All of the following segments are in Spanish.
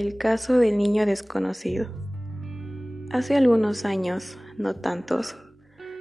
El caso del niño desconocido. Hace algunos años, no tantos,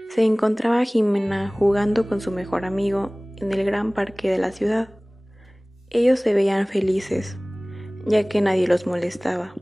se encontraba Jimena jugando con su mejor amigo en el gran parque de la ciudad. Ellos se veían felices, ya que nadie los molestaba.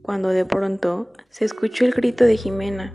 Cuando de pronto se escuchó el grito de Jimena,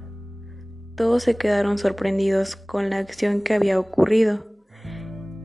todos se quedaron sorprendidos con la acción que había ocurrido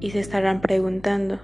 y se estarán preguntando,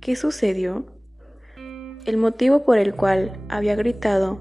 ¿qué sucedió? El motivo por el cual había gritado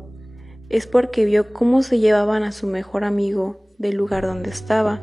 es porque vio cómo se llevaban a su mejor amigo del lugar donde estaba.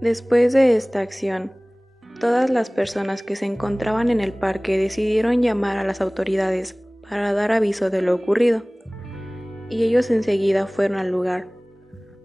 Después de esta acción, todas las personas que se encontraban en el parque decidieron llamar a las autoridades para dar aviso de lo ocurrido, y ellos enseguida fueron al lugar.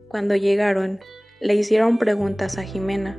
Cuando llegaron, le hicieron preguntas a Jimena,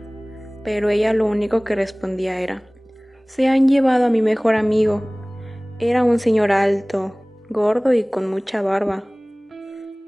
pero ella lo único que respondía era, se han llevado a mi mejor amigo, era un señor alto, gordo y con mucha barba.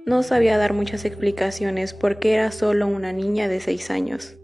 No sabía dar muchas explicaciones porque era solo una niña de seis años.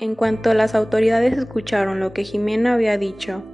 En cuanto las autoridades escucharon lo que Jimena había dicho,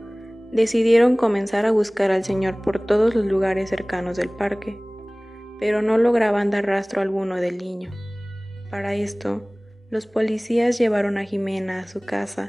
decidieron comenzar a buscar al señor por todos los lugares cercanos del parque, pero no lograban dar rastro alguno del niño. Para esto, los policías llevaron a Jimena a su casa,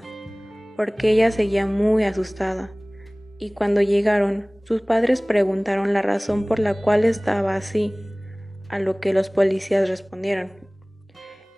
porque ella seguía muy asustada y cuando llegaron, sus padres preguntaron la razón por la cual estaba así, a lo que los policías respondieron.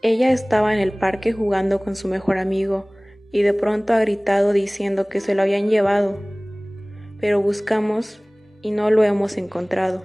Ella estaba en el parque jugando con su mejor amigo y de pronto ha gritado diciendo que se lo habían llevado, pero buscamos y no lo hemos encontrado.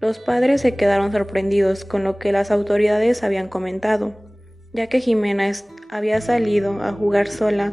Los padres se quedaron sorprendidos con lo que las autoridades habían comentado, ya que Jimena había salido a jugar sola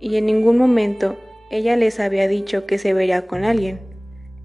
y en ningún momento ella les había dicho que se vería con alguien.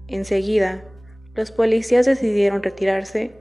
Enseguida, los policías decidieron retirarse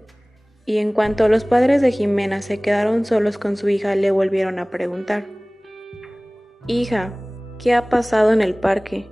y en cuanto los padres de Jimena se quedaron solos con su hija, le volvieron a preguntar, Hija, ¿qué ha pasado en el parque?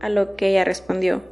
A lo que ella respondió,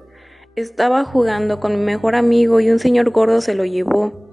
estaba jugando con mi mejor amigo y un señor gordo se lo llevó.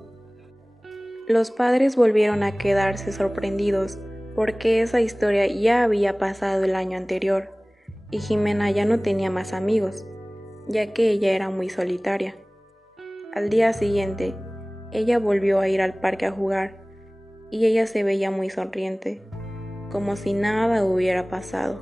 Los padres volvieron a quedarse sorprendidos porque esa historia ya había pasado el año anterior y Jimena ya no tenía más amigos, ya que ella era muy solitaria. Al día siguiente, ella volvió a ir al parque a jugar y ella se veía muy sonriente, como si nada hubiera pasado,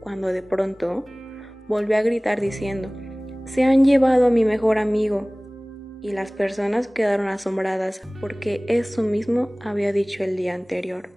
cuando de pronto volvió a gritar diciendo, se han llevado a mi mejor amigo. Y las personas quedaron asombradas porque eso mismo había dicho el día anterior.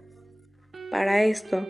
Para esto,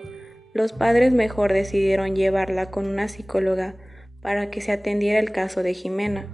los padres mejor decidieron llevarla con una psicóloga para que se atendiera el caso de Jimena,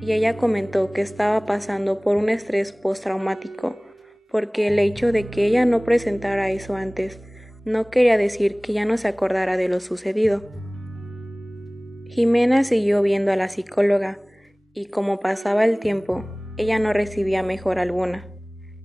y ella comentó que estaba pasando por un estrés postraumático, porque el hecho de que ella no presentara eso antes no quería decir que ya no se acordara de lo sucedido. Jimena siguió viendo a la psicóloga, y como pasaba el tiempo, ella no recibía mejor alguna,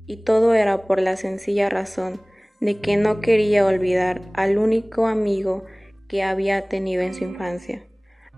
y todo era por la sencilla razón de que no quería olvidar al único amigo que había tenido en su infancia,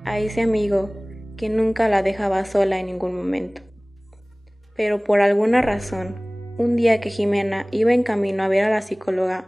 a ese amigo que nunca la dejaba sola en ningún momento. Pero por alguna razón, un día que Jimena iba en camino a ver a la psicóloga,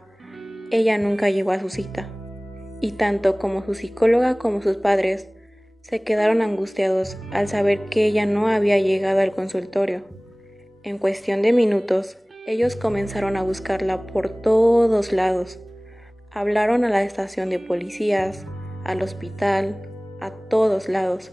ella nunca llegó a su cita, y tanto como su psicóloga como sus padres se quedaron angustiados al saber que ella no había llegado al consultorio. En cuestión de minutos, ellos comenzaron a buscarla por todos lados. Hablaron a la estación de policías, al hospital, a todos lados,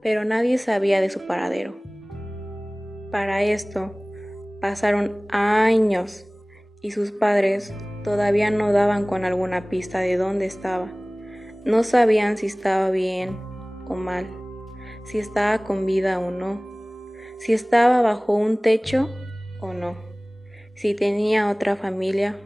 pero nadie sabía de su paradero. Para esto, pasaron años y sus padres todavía no daban con alguna pista de dónde estaba. No sabían si estaba bien o mal, si estaba con vida o no, si estaba bajo un techo o no si tenía otra familia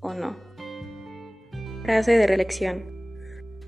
o no. Frase de reelección.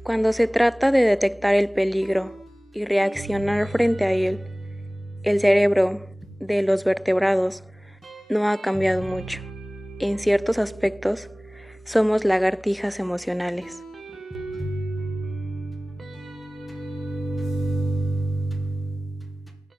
Cuando se trata de detectar el peligro y reaccionar frente a él, el cerebro de los vertebrados no ha cambiado mucho. En ciertos aspectos, somos lagartijas emocionales.